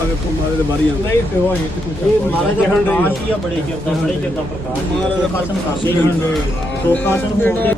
ਆ ਵੇਖੋ ਮਾਰੇ ਦੇ ਬਾਰੀ ਆਉਂਦਾ। ਨਹੀਂ ਤੇ ਉਹ ਇਹ ਤੇ ਕੁਝ ਇਹ ਮਹਾਰਾਜ ਦਾ ਪ੍ਰਕਾਸ਼ ਹੀ ਆ ਬੜੇ ਚਿਰ ਦਾ ਬੜੇ ਚਿਰ ਦਾ ਪ੍ਰਕਾਸ਼ ਮਹਾਰਾਜ ਦਾ ਸੋਖਾਸਨ ਕਰਦੇ ਸੋਖਾਸਨ ਹੋਣ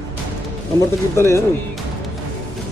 ਅਮਰਤ ਕੀਰਤਨ ਹੈ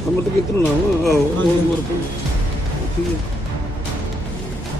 ਅਮਰਤ ਕੀਰਤਨ ਨਾਮ ਆਹੋ ਉਹ ਠੀਕ ਹੈ।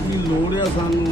ਇਹ ਲੋੜ ਆ ਸਾਨੂੰ?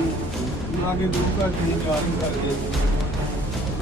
ਲਾਗੇ ਗੁਰੂ ਘਰ ਦੀ ਜਾ ਨਹੀਂ ਸਕਦੇ।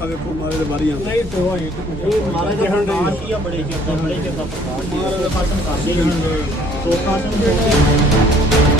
ਆ ਵੇਖੋ ਦੇ ਬਾਰੀ ਆਉਂਦਾ। ਨਹੀਂ ਤੇ ਉਹ ਕੁਝ ਇਹ ਮਹਾਰਾਜ ਦਾ ਪ੍ਰਕਾਸ਼ ਹੀ ਆ ਬੜੇ ਚਿਰ ਦਾ ਬੜੇ ਚਿਰ ਦਾ ਪ੍ਰਕਾਸ਼ ਸੋਖਾਸਨ ਕਰਦੇ ਸੋਖਾਸਨ ਹੋਣ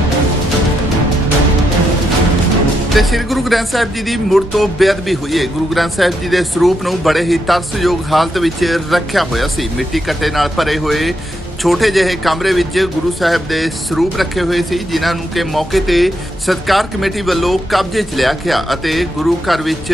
ਤੇ ਸ੍ਰੀ ਗੁਰੂ ਗ੍ਰੰਥ ਸਾਹਿਬ ਜੀ ਦੀ ਮੁੜ ਤੋਂ ਬੇਅਦਬੀ ਹੋਈ ਹੈ। ਗੁਰੂ ਗ੍ਰੰਥ ਸਾਹਿਬ ਜੀ ਦੇ ਸਰੂਪ ਨੂੰ ਬੜੇ ਹੀ ਤਰਸਯੋਗ ਹਾਲਤ ਵਿੱਚ ਰੱਖਿਆ ਹੋਇਆ ਸੀ। ਮਿੱਟੀ ਕੱਟੇ ਨਾਲ ਭਰੇ ਹੋਏ ਛੋਟੇ ਜਿਹੇ ਕਮਰੇ ਵਿੱਚ ਗੁਰੂ ਸਾਹਿਬ ਦੇ ਸਰੂਪ ਰੱਖੇ ਹੋਏ ਸੀ, ਜਿਨ੍ਹਾਂ ਨੂੰ ਕਿ ਮੌਕੇ ਤੇ ਸਤਕਾਰ ਕਮੇਟੀ ਵੱਲੋਂ ਕਬਜ਼ੇ 'ਚ ਲਿਆ ਗਿਆ ਅਤੇ ਗੁਰੂ ਘਰ ਵਿੱਚ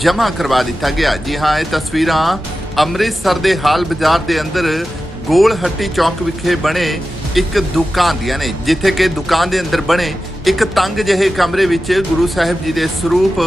ਜਮ੍ਹਾਂ ਕਰਵਾ ਦਿੱਤਾ ਗਿਆ। ਜੀ ਹਾਂ, ਇਹ ਤਸਵੀਰਾਂ ਅੰਮ੍ਰਿਤਸਰ ਦੇ ਹਾਲ ਬਾਜ਼ਾਰ ਦੇ ਅੰਦਰ ਗੋਲ ਹੱਟੀ ਚੌਕ ਵਿਖੇ ਬਣੇ ਇੱਕ ਦੁਕਾਨ ਦੀਆਂ ਨੇ ਜਿੱਥੇ ਕਿ ਦੁਕਾਨ ਦੇ ਅੰਦਰ ਬਣੇ ਇੱਕ ਤੰਗ ਜਿਹੇ ਕਮਰੇ ਵਿੱਚ ਗੁਰੂ ਸਾਹਿਬ ਜੀ ਦੇ ਸਰੂਪ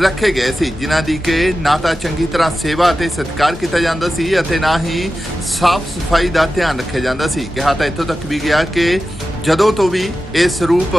ਰੱਖੇ ਗਏ ਸੀ ਜਿਨ੍ਹਾਂ ਦੀ ਕਿ ਨਾ ਤਾਂ ਚੰਗੀ ਤਰ੍ਹਾਂ ਸੇਵਾ ਅਤੇ ਸਤਿਕਾਰ ਕੀਤਾ ਜਾਂਦਾ ਸੀ ਅਤੇ ਨਾ ਹੀ ਸਾਫ਼ ਸਫ਼ਾਈ ਦਾ ਧਿਆਨ ਰੱਖਿਆ ਜਾਂਦਾ ਸੀ। ਕਿਹਾ ਤਾਂ ਇੱਥੋਂ ਤੱਕ ਵੀ ਗਿਆ ਕਿ ਜਦੋਂ ਤੋਂ ਵੀ ਇਹ ਸਰੂਪ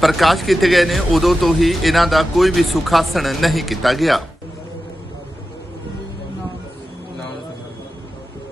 ਪ੍ਰਕਾਸ਼ ਕੀਤੇ ਗਏ ਨੇ ਉਦੋਂ ਤੋਂ ਹੀ ਇਹਨਾਂ ਦਾ ਕੋਈ ਵੀ ਸੁਖਾਸਣ ਨਹੀਂ ਕੀਤਾ ਗਿਆ।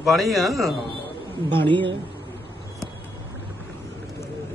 ਬਾਣੀ ਆ। ਬਾਣੀ ਹੈ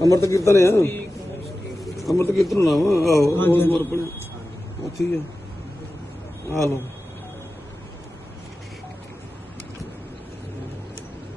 ਅਮਰਤ ਕੀਰਤਨ ਹੈ ਅਮਰਤ ਕੀਰਤਨ ਨਾਮ ਆਹੋ ਉਹ ਗੁਰਪੁਰ ਠੀਕ ਹੈ ਆ। ਲੋ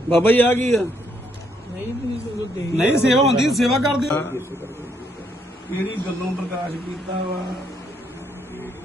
ਬਾਬਾ ਜੀ ਆ ਗਈ ਆ? ਨਹੀਂ ਸੇਵਾ ਹੁੰਦੀ ਸੇਵਾ ਕਰਦੇ ਕਿਹੜੀ ਗੱਲੋਂ ਪ੍ਰਕਾਸ਼ ਕੀਤਾ ਵਾ?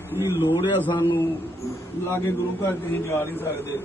ਕੀ ਲੋੜ ਆ ਸਾਨੂੰ? ਲਾਗੇ ਗੁਰੂ ਘਰ ਕਹੀਂ ਜਾ ਨਹੀਂ ਸਕਦੇ।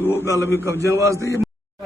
ਉਹ ਗੱਲ ਵੀ ਕਬਜ਼ਿਆਂ ਵਾਸਤੇ ਹੀ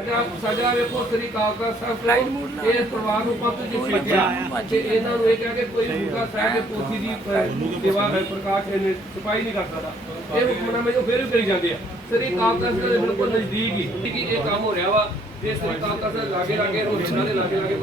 ਸਜਾ ਸਜਾ ਵੇਖੋ ਸ੍ਰੀ ਕਾਲਕਾ ਸਾਹਿਬ ਇਹ ਪਰਿਵਾਰ ਨੂੰ ਪੱਤ ਜੀ ਛੇੜਿਆ ਤੇ ਇਹਨਾਂ ਨੂੰ ਇਹ ਕਹਿ ਕੇ ਕੋਈ ਮੁਰਗਾ ਸਾਹਿਬ ਦੇ ਪੋਥੀ ਦੀ ਸੇਵਾ ਹੈ ਪ੍ਰਕਾਸ਼ ਇਹਨੇ ਸਫ਼ਾਈ ਨਹੀਂ ਕਰ ਸਕਦਾ। ਇਹ ਹੁਕਮਨਾਮੇ ਜੋ ਫਿਰ ਵੀ ਕਰੀ ਜਾਂਦੇ ਆ। ਸ੍ਰੀ ਕਾਲਕਾ ਸਾਹਿਬ ਦੇ ਬਿਲਕੁਲ ਨਜ਼ਦੀਕ ਹੀ। ਕਿ ਇਹ ਕੰਮ ਹੋ ਰਿਹਾ ਵਾ। ਤੇ ਸ੍ਰੀ ਕਾਲਕਾ ਸਾਹਿਬ ਲਾਗੇ ਲਾਗੇ ਉਹ ਇਹਨਾਂ ਦੇ ਲਾਗੇ ਲਾਗੇ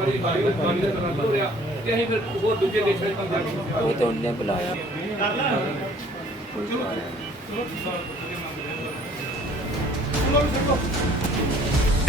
ਵਿੱਚ ਪਾਣੀ ਦਾ ਕਰਾਂਦਾ ਹੋ ਰਿਹਾ। ਤੇ ਅਸੀਂ ਫਿਰ ਹੋਰ ਦੂਜੇ ਦੇਸ਼ਾਂ ਚ ਜਾ ਕੇ ਉਹ ਤਾਂ ਉਹਨੇ ਬੁਲਾਇਆ।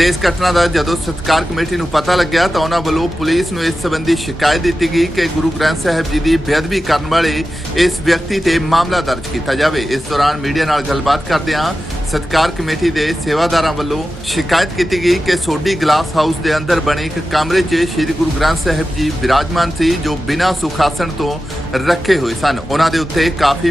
ਤੇ ਇਸ ਘਟਨਾ ਦਾ ਜਦੋਂ ਸਤਕਾਰ ਕਮੇਟੀ ਨੂੰ ਪਤਾ ਲੱਗਿਆ ਤਾਂ ਉਹਨਾਂ ਵੱਲੋਂ ਪੁਲਿਸ ਨੂੰ ਇਸ ਸੰਬੰਧੀ ਸ਼ਿਕਾਇਤ ਦਿੱਤੀ ਗਈ ਕਿ ਗੁਰੂ ਗ੍ਰੰਥ ਸਾਹਿਬ ਜੀ ਦੀ ਬੇਅਦਬੀ ਕਰਨ ਵਾਲੇ ਇਸ ਵਿਅਕਤੀ ਤੇ ਮਾਮਲਾ ਦਰਜ ਕੀਤਾ ਜਾਵੇ। ਇਸ ਦੌਰਾਨ ਮੀਡੀਆ ਨਾਲ ਗੱਲਬਾਤ ਕਰਦਿਆਂ ਸਤਕਾਰ ਕਮੇਟੀ ਦੇ ਸੇਵਾਦਾਰਾਂ ਵੱਲੋਂ ਸ਼ਿਕਾਇਤ ਕੀਤੀ ਗਈ ਕਿ ਸੋਢੀ ਗਲਾਸ ਹਾਊਸ ਦੇ ਅੰਦਰ ਬਣੇ ਇੱਕ ਕਮਰੇ 'ਚ ਸ੍ਰੀ ਗੁਰੂ ਗ੍ਰੰਥ ਸਾਹਿਬ ਜੀ ਵਿਰਾਜਮਾਨ ਸੀ, ਜੋ ਬਿਨਾਂ ਸੁਖਾਸਣ ਤੋਂ ਰੱਖੇ ਹੋਏ ਸਨ। ਉਹਨਾਂ ਦੇ ਉੱਤੇ ਕਾਫੀ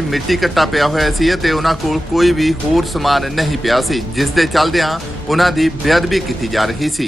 ਮਿੱਟੀ ਕੱਟਾ ਪਿਆ ਹੋਇਆ ਸੀ ਅਤੇ ਉਹਨਾਂ ਕੋਲ ਕੋਈ ਵੀ ਹੋਰ ਸਮਾਨ ਨਹੀਂ ਪਿਆ ਸੀ। ਜਿਸ ਦੇ ਚੱਲਦਿਆਂ ਉਹਨਾਂ ਦੀ ਬੇਅਦਬੀ ਕੀਤੀ ਜਾ ਰਹੀ ਸੀ।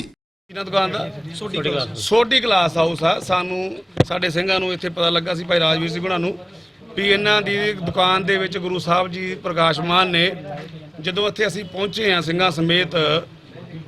ਇਹਨਾਂ ਦੁਕਾਨ ਦਾ? ਸੋਡੀ ਕਲਾਸ। ਸੋਡੀ ਕਲਾਸ ਹਾਊਸ ਆ। ਸਾਨੂੰ ਸਾਡੇ ਸਿੰਘਾਂ ਨੂੰ ਇੱਥੇ ਪਤਾ ਲੱਗਾ ਸੀ, ਭਾਈ ਰਾਜਵੀਰ ਸਿੰਘ ਹੁਣਾਂ ਨੂੰ, ਵੀ ਇਹਨਾਂ ਦੀ ਦੁਕਾਨ ਦੇ ਵਿੱਚ ਗੁਰੂ ਸਾਹਿਬ ਜੀ ਪ੍ਰਕਾਸ਼ਮਾਨ ਨੇ। ਜਦੋਂ ਇੱਥੇ ਅਸੀਂ ਪਹੁੰਚੇ ਆ ਸਿੰਘਾਂ ਸਮੇਤ,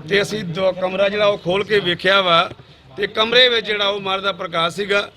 ਤੇ ਅਸੀਂ ਦੋ ਕਮਰਾ ਜਿਹੜਾ ਉਹ ਖੋਲ ਕੇ ਵੇਖਿਆ ਵਾ, ਤੇ ਕਮਰੇ ਵਿੱਚ ਜਿਹੜਾ ਉਹ ਮਹਾਰਾਜ ਦਾ ਪ੍ਰਕਾਸ਼ ਸੀਗਾ।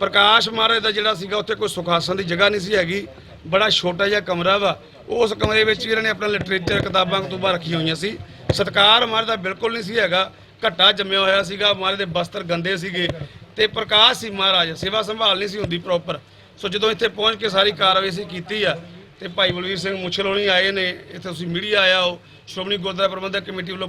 ਪ੍ਰਕਾਸ਼ ਮਹਾਰਾਜ ਦਾ ਜਿਹੜਾ ਸੀਗਾ, ਉੱਥੇ ਕੋਈ ਸੁਖਾਸਨ ਦੀ ਜਗ੍ਹਾ ਨਹੀਂ ਸੀ ਹੈਗੀ। ਬੜਾ ਛੋਟਾ ਜਿਹਾ ਕਮਰਾ ਵਾ। ਉਸ ਕਮਰੇ ਵਿੱਚ ਵੀ ਇਹਨਾਂ ਨੇ ਆਪਣਾ ਲਿਟਰੇਚਰ, ਕਿਤਾਬਾਂ, ਕਤੂਬਾਂ ਰੱਖੀਆਂ ਹੋਈਆਂ ਸੀ। ਸਤਕਾਰ ਮਹਾਰਾਜ ਦਾ ਬਿਲਕੁਲ ਨਹੀਂ ਸੀ ਹੈਗਾ। ਘੱਟਾ ਜੰਮਿਆ ਹੋਇਆ ਸੀਗਾ। ਮਹਾਰਾਜ ਦੇ ਬਸਤਰ ਗੰਦੇ ਸੀਗੇ। ਤੇ ਪ੍ਰਕਾਸ਼ ਸੀ ਮਹਾਰਾਜ। ਸੇਵਾ ਸੰਭਾਲ ਨਹੀਂ ਸੀ ਹੁੰਦੀ ਪ੍ਰੋਪਰ ਸੋ ਜਦੋਂ ਇੱਥੇ ਪਹੁੰਚ ਕੇ ਸਾਰੀ ਕਾਰਵਾਈ ਅਸੀਂ ਕੀਤੀ ਆ, ਤੇ ਭਾਈ ਬਲਵੀਰ ਸਿੰਘ ਮੁਛਲੋਣੀ ਆਏ ਨੇ। ਇੱਥੇ ਤੁਸੀਂ ਮੀਡੀਆ ਆਇਆ ਹੋ। ਸ਼੍ਰੋਮਣੀ ਗੁਰਦੁਆਰਾ ਪ੍ਰਬੰਧਕ ਕਮੇਟੀ ਵੱਲੋਂ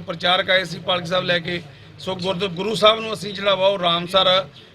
ਪ੍ਰਚਾਰਕ ਆਏ ਸੀ ਪਾਲਕ ਸਾਹਿਬ ਲੈ ਕੇ। ਸੋ ਗੁਰਦ ਗੁਰੂ ਸਾਹਿਬ ਨੂੰ ਅਸੀਂ ਜਿਹੜਾ ਵਾ ਉਹ ਰਾਮਸਰ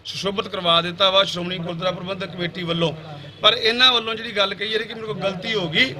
ਸੁਸ਼ੋਭਿਤ ਕਰਵਾ ਦਿੱਤਾ ਵਾ ਸ਼੍ਰੋਮਣੀ ਗੁਰਦੁਆਰਾ ਪ੍ਰਬੰਧਕ ਕਮੇਟੀ ਵੱਲੋਂ। ਪਰ ਇਹਨਾਂ ਵੱਲੋਂ ਜਿਹੜੀ ਗੱਲ ਕਹੀ ਹੈ ਕਿ ਮੇਰੇ ਕੋਲ ਗਲਤੀ ਹੋ ਗਈ।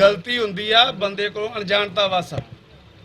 ਗਲਤੀ ਹੁੰਦੀ ਆ, ਬੰਦੇ ਕੋਲੋਂ ਅਣਜਾਣਤਾ ਵਾਸਾ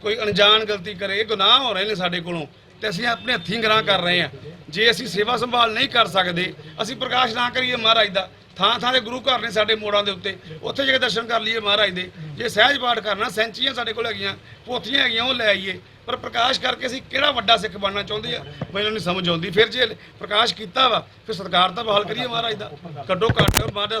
ਕੋਈ ਅਣਜਾਣ ਗਲਤੀ ਕਰੇ ਇਹ ਗੁਨਾਹ ਹੋ ਰਹੇ ਨੇ ਸਾਡੇ ਕੋਲੋਂ। ਤੇ ਅਸੀਂ ਆਪਣੇ ਹੱਥੀਂ ਗਰਾਂ ਕਰ ਰਹੇ ਹਾਂ। ਜੇ ਅਸੀਂ ਸੇਵਾ ਸੰਭਾਲ ਨਹੀਂ ਕਰ ਸਕਦੇ, ਅਸੀਂ ਪ੍ਰਕਾਸ਼ ਨਾ ਕਰੀਏ ਮਹਾਰਾਜ ਦਾ। ਥਾਂ ਥਾਂ ਦੇ ਗੁਰੂ ਘਰ ਨੇ ਸਾਡੇ ਮੋੜਾਂ ਦੇ ਉੱਤੇ। ਉੱਥੇ ਜਾ ਕੇ ਦਰਸ਼ਨ ਕਰ ਲਈਏ ਮਹਾਰਾਜ ਦੇ। ਜੇ ਸਹਿਜ ਪਾਠ ਕਰਨਾ, ਸੈਂਚੀਆਂ ਸਾਡੇ ਕੋਲ ਹੈਗੀਆਂ, ਪੋਥੀਆਂ ਹੈਗੀਆਂ, ਉਹ ਲੈ ਆਈਏ। ਪਰ ਪ੍ਰਕਾਸ਼ ਕਰਕੇ ਅਸੀਂ ਕਿਹੜਾ ਵੱਡਾ ਸਿੱਖ ਬਣਨਾ ਚਾਹੁੰਦੇ ਆ? ਮੈਨੂੰ ਨਹੀਂ ਸਮਝ ਆਉਂਦੀ। ਫਿਰ ਜੇ ਪ੍ਰਕਾਸ਼ ਕੀਤਾ ਵਾ, ਫਿਰ ਸਤਕਾਰ ਤਾਂ ਬਹਾਲ ਕਰੀਏ ਮਹਾਰਾਜ ਦਾ। ਕੱਢੋ ਘੱਟ ਮਹਾਰਾਜ ਦਾ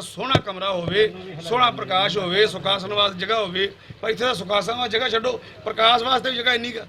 ਸੋਹਣਾ ਕਮਰਾ ਹੋਵੇ, ਸੋਹਣਾ ਪ੍ਰਕਾਸ਼ ਹੋਵੇ, ਸੁਖਾਸਨ ਵਾਸਤੇ ਜਗ੍ਹਾ ਹੋਵੇ, ਪਰ ਇੱਥੇ ਤਾਂ ਸੁਖਾਸਨ ਵਾਸਤੇ ਜਗ੍ਹਾ ਛੱਡੋ। ਪ੍ਰਕਾਸ਼ ਵਾਸਤੇ ਵੀ ਜਗ੍ਹਾ ਇੰਨੀ ਕੁ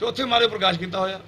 ਤੇ ਉੱਥੇ ਮਾਰੇ ਪ੍ਰਕਾਸ਼ ਕੀਤਾ ਹੋਇਆ।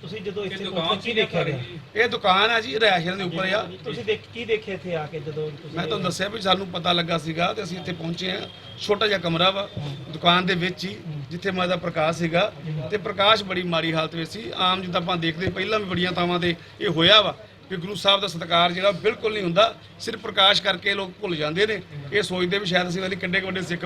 ਤੁਸੀਂ ਜਦੋਂ ਇੱਥੇ ਪਹੁੰਚੇ ਕੀ ਦੇਖਿਆ ਗਿਆ? ਇਹ ਦੁਕਾਨ ਆ ਜੀ ਰਿਹਾਇਸ਼ਾਂ ਦੇ ਉੱਪਰ ਆ। ਤੁਸੀਂ ਦੇਖ ਕੀ ਦੇਖਿਆ ਇੱਥੇ ਆ ਕੇ ਜਦੋਂ ਤੁਸੀਂ ਮੈਂ ਤੁਹਾਨੂੰ ਦੱਸਿਆ ਵੀ ਸਾਨੂੰ ਪਤਾ ਲੱਗਾ ਸੀਗਾ ਤੇ ਅਸੀਂ ਇੱਥੇ ਪਹੁੰਚੇ ਆ ਛੋਟਾ ਜਿਹਾ ਕਮਰਾ ਵਾ ਦੁਕਾਨ ਦੇ ਵਿੱਚ ਹੀ ਜਿੱਥੇ ਮਾਦਾ ਪ੍ਰਕਾਸ਼ ਸੀਗਾ। ਤੇ ਪ੍ਰਕਾਸ਼ ਬੜੀ ਮਾੜੀ ਹਾਲਤ ਵਿੱਚ ਸੀ। ਆਮ ਜਿੱਦਾਂ ਆਪਾਂ ਦੇਖਦੇ ਪਹਿਲਾਂ ਵੀ ਬੜੀਆਂ ਥਾਵਾਂ ਤੇ ਇਹ ਹੋਇਆ ਵਾ ਕਿ ਗੁਰੂ ਸਾਹਿਬ ਦਾ ਸਤਿਕਾਰ ਜਿਹੜਾ ਬਿਲਕੁਲ ਨਹੀਂ ਹੁੰਦਾ। ਸਿਰਫ ਪ੍ਰਕਾਸ਼ ਕਰਕੇ ਲੋਕ ਭੁੱਲ ਜਾਂਦੇ ਨੇ। ਇਹ ਸੋਚਦੇ ਵੀ ਸ਼ਾਇਦ ਅਸੀਂ ਵਾਲੀ ਕਿੱਡੇ ਕੁ ਵੱਡੇ ਸਿੱਖ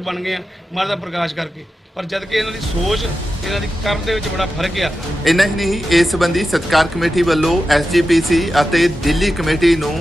ਬਣ ਗਏ ਆ ਮਾਰ ਦਾ ਪ੍ਰਕਾਸ਼ ਕਰਕੇ। ਪਰ ਜਦ ਕਿ ਇਹਨਾਂ ਦੀ ਸੋਚ, ਇਹਨਾਂ ਦੀ ਕੰਮ ਦੇ ਵਿੱਚ ਬੜਾ ਫ਼ਰਕ ਆ। ਇੰਨਾ ਹੀ ਨਹੀਂ, ਇਸ ਸੰਬੰਧੀ ਸਤਕਾਰ ਕਮੇਟੀ ਵੱਲੋਂ ਐਸਜੀਪੀਸੀ ਅਤੇ ਦਿੱਲੀ ਕਮੇਟੀ ਨੂੰ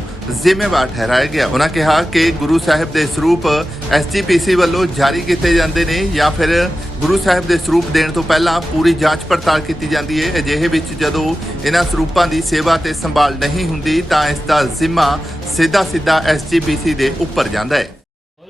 ਜ਼ਿੰਮੇਵਾਰ ਠਹਿਰਾਇਆ ਗਿਆ। ਉਹਨਾਂ ਕਿਹਾ ਕਿ ਗੁਰੂ ਸਾਹਿਬ ਦੇ ਸਰੂਪ ਐਸਜੀਪੀਸੀ ਵੱਲੋਂ ਜਾਰੀ ਕੀਤੇ ਜਾਂਦੇ ਨੇ ਜਾਂ ਫਿਰ ਗੁਰੂ ਸਾਹਿਬ ਦੇ ਸਰੂਪ ਦੇਣ ਤੋਂ ਪਹਿਲਾਂ ਪੂਰੀ ਜਾਂਚ ਪੜਤਾਲ ਕੀਤੀ ਜਾਂਦੀ ਹੈ। ਅਜਿਹੇ ਵਿੱਚ ਜਦੋਂ ਇਹਨਾਂ ਸਰੂਪਾਂ ਦੀ ਸੇਵਾ ਤੇ ਸੰਭਾਲ ਨਹੀਂ ਹੁੰਦੀ, ਤਾਂ ਇਸ ਦਾ ਜ਼ਿੰਮਾ ਸਿੱਧਾ ਸਿੱਧਾ ਐਸਜੀਪੀਸੀ ਦੇ ਉੱਪਰ ਜਾਂਦਾ ਹੈ।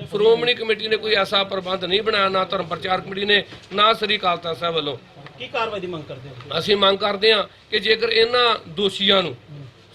ਸ਼੍ਰੋਮਣੀ ਕਮੇਟੀ ਨੇ ਕੋਈ ਐਸਾ ਪ੍ਰਬੰਧ ਨਹੀਂ ਬਣਾਇਆ ਨਾ ਧਰਮ ਪ੍ਰਚਾਰ ਕਮੇਟੀ ਨੇ ਨਾ ਸ੍ਰੀ ਅਕਾਲ ਤਖਤ ਸਾਹਿਬ ਵੱਲੋਂ। ਕੀ ਕਾਰਵਾਈ ਦੀ ਮੰਗ ਕਰਦੇ ਹੋ ਅਸੀਂ ਮੰਗ ਕਰਦੇ ਹਾਂ ਕਿ ਜੇਕਰ ਇਹਨਾਂ ਦੋਸ਼ੀਆਂ ਨੂੰ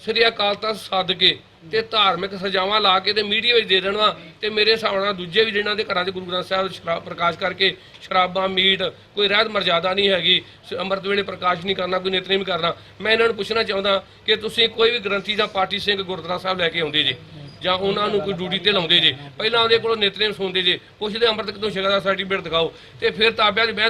ਸ੍ਰੀ ਅਕਾਲ ਤਖਤ ਸੱਦ ਕੇ ਤੇ ਧਾਰਮਿਕ ਸਜ਼ਾਵਾਂ ਲਾ ਕੇ ਤੇ ਮੀਡੀਆ ਵਿੱਚ ਦੇ ਦੇਣਾ ਤੇ ਮੇਰੇ ਹਿਸਾਬ ਨਾਲ ਦੂਜੇ ਵੀ ਜਿਹਨਾਂ ਦੇ ਘਰਾਂ 'ਚ ਗੁਰੂ ਗ੍ਰੰਥ ਸਾਹਿਬ ਸ਼ਰਾਬ ਪ੍ਰਕਾਸ਼ ਕਰਕੇ ਸ਼ਰਾਬਾਂ ਮੀਟ ਕੋਈ ਰਹਿਤ ਮਰਜ਼ਾਦਾ ਨਹੀਂ ਹੈਗੀ ਅੰਮ੍ਰਿਤ ਵੇਲੇ ਪ੍ਰਕਾਸ਼ ਨਹੀਂ ਕਰਨਾ ਕੋਈ ਨਿਤਨੇਮ ਕਰਨਾ। ਮੈਂ ਇਹਨਾਂ ਨੂੰ ਪੁੱਛਣਾ ਚਾਹੁੰਦਾ ਕਿ ਤੁਸੀਂ ਕੋਈ ਵੀ ਗ੍ਰੰਥੀ ਜਾਂ ਪਾਰਟੀ ਸਿੰਘ ਗੁਰਦੁਆਰਾ ਸਾਹਿਬ ਲੈ ਕੇ ਆਉਂਦੇ ਜੇ ਜਾਂ ਉਹਨਾਂ ਨੂੰ ਕੋਈ ਡਿਊਟੀ ਤੇ ਲਾਉਂਦੇ ਜੇ। ਪਹਿਲਾਂ ਉਹਦੇ ਕੋਲੋਂ ਨਿਤਨੇਮ ਸੁਣਦੇ ਜੇ। ਪੁੱਛਦੇ ਅੰਮ੍ਰਿਤ ਕਿਤੋਂ ਛਕਾ ਦਾ ਸਰਟੀਫਿਕੇਟ ਦਿਖਾਓ ਤੇ ਫਿਰ ਤਾਬਿਆਂ 'ਚ ਬਹਿ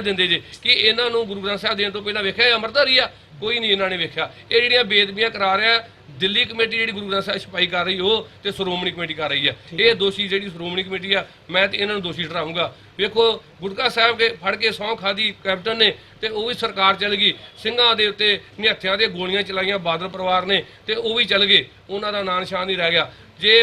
ਦਿੰਦੇ ਜੇ ਕਿ ਇਹਨਾਂ ਨੂੰ ਗੁਰੂ ਗ੍ਰੰਥ ਸਾਹਿਬ ਦੇਣ ਤੋਂ ਪਹਿਲਾਂ ਵੇਖਿਆ ਅੰਮ੍ਰਿਤਧਾਰੀ ਆ? ਕੋਈ ਨਹੀਂ ਇਹਨਾਂ ਨੇ ਵੇਖਿਆ। ਇਹ ਜਿਹੜੀਆਂ ਬੇਦਬੀਆਂ ਕਰਾ ਰਿਹਾ ਦਿੱਲੀ ਕਮੇਟੀ ਜਿਹੜੀ ਗੁਰੂ ਗ੍ਰੰਥ ਸਾਹਿਬ ਛਪਾਈ ਕਰ ਰਹੀ ਉਹ ਤੇ ਸ਼੍ਰੋਮਣੀ ਕਮੇਟੀ ਕਰ ਰਹੀ ਆ। ਇਹ ਦੋਸ਼ੀ ਜਿਹੜੀ ਸ਼੍ਰੋਮਣੀ ਕਮੇਟੀ ਆ ਮੈਂ ਤੇ ਇਹਨਾਂ ਨੂੰ ਦੋਸ਼ੀ ਠਹਿਰਾਊਂਗਾ। ਵੇਖੋ ਗੁਟਕਾ ਸਾਹਿਬ ਕੇ ਫੜ ਕੇ ਸੌਂ ਖਾਦੀ ਕੈਪਟਨ ਨੇ ਤੇ ਉਹ ਵੀ ਸਰਕਾਰ ਚਲ ਗਈ। ਸਿੰਘਾਂ ਦੇ ਉੱਤੇ ਨਿਹੱਥਿਆਂ ਦੇ ਗੋਲੀਆਂ ਚਲਾਈਆਂ ਬਾਦਲ ਪਰਿਵਾਰ ਨੇ ਤੇ ਉਹ ਵੀ ਚਲ ਗਏ। ਉਹਨਾਂ ਦਾ ਨਾਂ ਨਿਸ਼ਾਨ ਨਹੀਂ ਰਹਿ ਗਿਆ। ਜੇ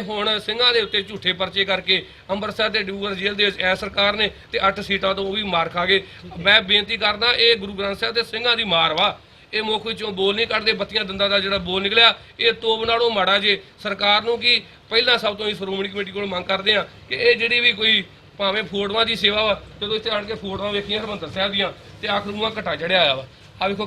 ਹੁਣ ਸਿੰਘਾਂ ਦੇ ਉੱਤੇ ਝੂਠੇ ਪਰਚੇ ਕਰਕੇ ਅੰਮ੍ਰਿਤਸਰ ਤੇ ਡਿਊਗਰ ਜੇਲ੍ਹ ਦੇ ਵਿੱਚ ਐ ਸਰਕਾਰ ਨੇ ਤੇ 8 ਸੀਟਾਂ ਤੋਂ ਉਹ ਵੀ ਮਾਰ ਖਾ ਗਏ। ਮੈਂ ਬੇਨਤੀ ਕਰਦਾ, ਇਹ ਗੁਰੂ ਗ੍ਰੰਥ ਸਾਹਿਬ ਦੇ ਸਿੰਘਾਂ ਦੀ ਮਾਰ ਵਾ। ਇਹ ਮੁੱਖ ਵਿੱਚੋਂ ਬੋਲ ਨਹੀਂ ਕੱਢਦੇ, ਬੱਤੀਆਂ ਦੰਦਾਂ ਦਾ ਜਿਹੜਾ ਬੋਲ ਨਿਕਲਿਆ, ਇਹ ਤੋਬ ਨਾਲੋਂ ਮਾੜਾ ਜੇ। ਸਰਕਾਰ ਨੂੰ ਕੀ ਪਹਿਲਾਂ ਸਭ ਤੋਂ ਹੀ ਸ਼੍ਰੋਮਣੀ ਕਮੇਟੀ ਕੋਲ ਮੰਗ ਕਰਦੇ ਆ ਕਿ ਇਹ ਜਿਹੜੀ ਵੀ ਕੋਈ ਭਾਵੇਂ ਫੋਟੋਆਂ ਦੀ ਸੇਵਾ ਵਾ, ਜਦੋਂ ਇੱਥੇ ਆਣ ਕੇ ਫੋਟੋਆਂ ਵੇਖੀਆਂ ਹਰਮੰਦਰ ਸਾਹਿਬ ਦੀਆਂ ਤੇ ਆਖਰ ਨੂੰ ਘਟਾ ਚੜਿਆ ਆਇਆ ਵਾ। ਆ ਵੇਖੋ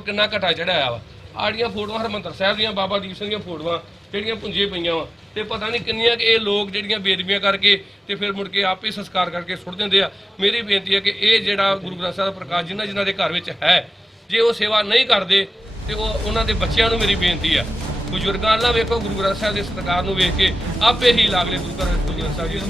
ਕਿੰਨਾ ਘਟਾ ਚੜਿਆ ਆਇਆ ਵਾ। ਆੜੀਆਂ ਫੋਟੋਆਂ ਹਰਮੰਦਰ ਸਾਹਿਬ ਦੀਆਂ, ਬਾਬਾ ਦੀਪ ਸਿੰਘ ਦੀਆਂ ਫੋਟੋਆਂ ਜਿਹੜੀਆਂ ਪੁੰਜੇ ਪਈਆਂ ਵਾ। ਤੇ ਪਤਾ ਨਹੀਂ ਕਿੰਨੀਆਂ ਕਿ ਇਹ ਲੋਕ ਜਿਹੜੀਆਂ ਬੇਦਬੀਆਂ ਕਰਕੇ ਤੇ ਫਿਰ ਮੁੜ ਕੇ ਆਪੇ ਸੰਸਕਾਰ ਕਰਕੇ ਸੁੱਟ ਦਿੰਦੇ ਆ। ਮੇਰੀ ਬੇਨਤੀ ਹੈ ਕਿ ਇਹ ਜਿਹੜਾ ਗੁਰੂ ਗ੍ਰੰਥ ਸਾਹਿਬ ਦਾ ਪ੍ਰਕਾਸ਼ ਜਿਨ੍ਹਾਂ ਜਿਨ੍ਹਾਂ ਦੇ ਘਰ ਵਿੱਚ ਹੈ, ਜੇ ਉਹ ਸੇਵਾ ਨਹੀਂ ਕਰਦੇ, ਤੇ ਉਹ ਉਹਨਾਂ ਦੇ ਬੱਚਿਆਂ ਨੂੰ ਮੇਰੀ ਬੇਨਤੀ ਆ ਬਜ਼ੁਰਗਾਂ ਨਾਲ ਵੇਖੋ, ਗੁਰੂ ਗ੍ਰੰਥ ਸਾਹਿਬ ਦੇ ਸਤਿਕਾਰ ਨੂੰ ਵੇਖ ਕੇ ਆਪੇ ਹੀ ਲਾਗਲੇ ਗੁਰੂ ਗ੍ਰੰਥ ਸਾਹਿਬ ਜੀ ਨੂੰ।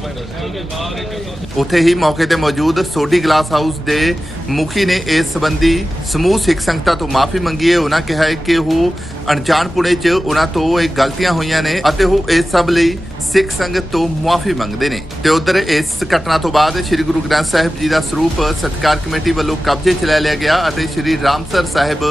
ਸਮਾਇਆ ਉੱਥੇ ਹੀ ਮੌਕੇ ਤੇ ਮੌਜੂਦ ਸੋਢੀ ਗਲਾਸ ਹਾਊਸ ਦੇ ਮੁਖੀ ਨੇ ਇਸ ਸੰਬੰਧੀ ਸਮੂਹ ਸਿੱਖ ਸੰਗਤਾਂ ਤੋਂ ਮਾਫੀ ਮੰਗੀ ਹੈ। ਉਹਨਾਂ ਕਿਹਾ ਹੈ ਕਿ ਉਹ ਅਣਜਾਣਪੁਣੇ 'ਚ ਉਹਨਾਂ ਤੋਂ ਇਹ ਗਲਤੀਆਂ ਹੋਈਆਂ ਨੇ ਅਤੇ ਉਹ ਇਸ ਸਭ ਲਈ ਸਿੱਖ ਸੰਗਤ ਤੋਂ ਮਾਫੀ ਮੰਗਦੇ ਨੇ। ਤੇ ਉਧਰ ਇਸ ਘਟਨਾ ਤੋਂ ਬਾਅਦ ਸ੍ਰੀ ਗੁਰੂ ਗ੍ਰੰਥ ਸਾਹਿਬ ਜੀ ਦਾ ਸਰੂਪ ਸਤਕਾਰ ਕਮੇਟੀ ਵੱਲੋਂ ਕਬਜ਼ੇ 'ਚ ਲੈ ਲਿਆ ਗਿਆ ਅਤੇ ਸ੍ਰੀ ਰਾਮਸਰ ਸਾਹਿਬ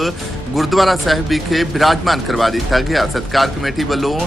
ਗੁਰਦੁਆਰਾ ਸਾਹਿਬ ਵਿਖੇ ਬਿਰਾਜਮਾਨ ਕਰਵਾ ਦਿੱਤਾ ਗਿਆ। ਸਤਕਾਰ ਕਮੇਟੀ ਵੱਲੋਂ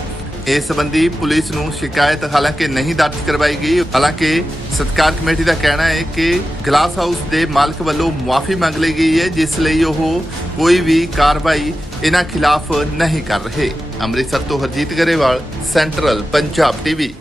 ਇਸ ਸੰਬੰਧੀ ਪੁਲਿਸ ਨੂੰ ਸ਼ਿਕਾਇਤ ਹਾਲਾਂਕਿ ਨਹੀਂ ਦਰਜ ਕਰਵਾਈ ਗਈ। ਹਾਲਾਂਕਿ ਸਤਕਾਰ ਕਮੇਟੀ ਦਾ ਕਹਿਣਾ ਹੈ ਕਿ ਗਲਾਸ ਹਾਊਸ ਦੇ ਮਾਲਕ ਵੱਲੋਂ ਮੁਆਫੀ ਮੰਗ ਲਈ ਗਈ ਹੈ, ਜਿਸ ਲਈ ਉਹ ਕੋਈ ਵੀ ਕਾਰਵਾਈ ਇਹਨਾਂ ਖਿਲਾਫ ਨਹੀਂ ਕਰ ਰਹੇ। ਅੰਮ੍ਰਿਤਸਰ ਤੋਂ ਹਰਜੀਤ ਗਰੇਵਾਲ, ਸੈਂਟਰਲ ਪੰਜਾਬ ਟੀਵੀ।